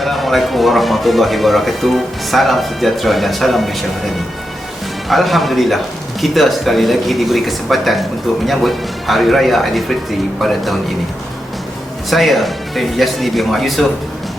Assalamualaikum warahmatullahi wabarakatuh. Salam sejahtera dan salam Malaysia Madani Alhamdulillah Kita sekali lagi diberi kesempatan untuk menyambut Hari Raya Aidilfitri pada tahun ini. Saya, Tim Jasni bin Muhammad Yusof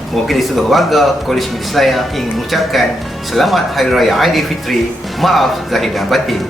Mewakili seluruh warga Kolej Medi Selayang ingin mengucapkan Selamat Hari Raya Aidilfitri Maaf Zahir dan Batin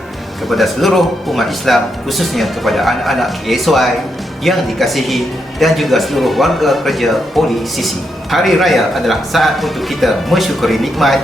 kepada seluruh umat Islam khususnya kepada anak-anak KSY yang dikasihi dan juga seluruh warga kerja Poli Sisi. Hari Raya adalah saat untuk kita mensyukuri nikmat,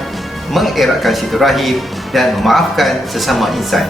mengeratkan silaturahim dan memaafkan sesama insan.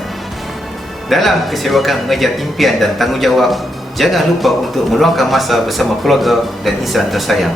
Dalam keserokan mengejar impian dan tanggungjawab, jangan lupa untuk meluangkan masa bersama keluarga dan insan tersayang.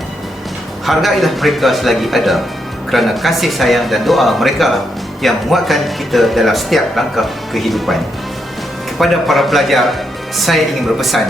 Hargailah mereka selagi ada kerana kasih sayang dan doa mereka yang menguatkan kita dalam setiap langkah kehidupan. Kepada para pelajar, saya ingin berpesan,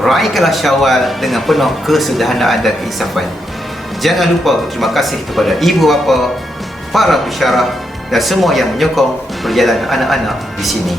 raikanlah syawal dengan penuh kesederhanaan dan keinsafan. Jangan lupa berterima kasih kepada ibu bapa, para bisyarah dan semua yang menyokong perjalanan anak-anak di sini.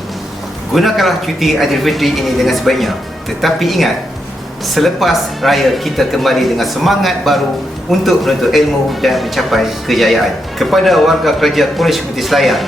Gunakanlah cuti Aidilfitri ini dengan sebaiknya. Tetapi ingat, selepas raya kita kembali dengan semangat baru untuk menuntut ilmu dan mencapai kejayaan. Kepada warga kerja Kolej Putih Selayang,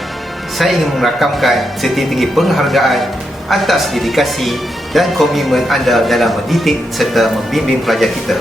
saya ingin merakamkan setinggi-tinggi penghargaan atas dedikasi dan komitmen anda dalam mendidik serta membimbing pelajar kita.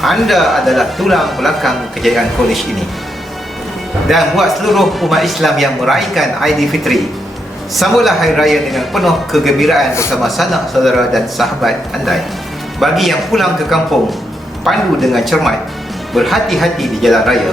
Anda adalah tulang belakang kejayaan kolej ini. Dan buat seluruh umat Islam yang meraihkan Aidilfitri, sambutlah Hari Raya dengan penuh kegembiraan bersama sanak saudara dan sahabat anda. Bagi yang pulang ke kampung, pandu dengan cermat, berhati-hati di jalan raya.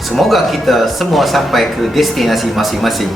Semoga kita semua sampai ke destinasi masing-masing.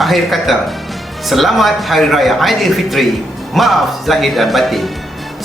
Akhir kata, selamat Hari Raya Aidilfitri. Maaf zahir dan batin.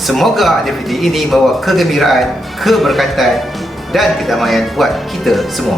Semoga Aidilfitri ini membawa kegembiraan, keberkatan dan kedamaian buat kita semua.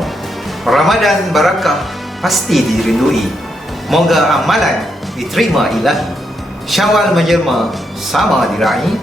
Ramadan barakah pasti dirindui. Moga amalan diterima ilahi. Syawal menjelma sama diraih.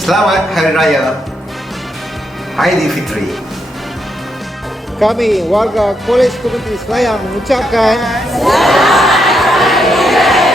Selamat Hari Raya Aidilfitri. Kami warga Kolej Komuniti Selayang mengucapkan Selamat Hari Raya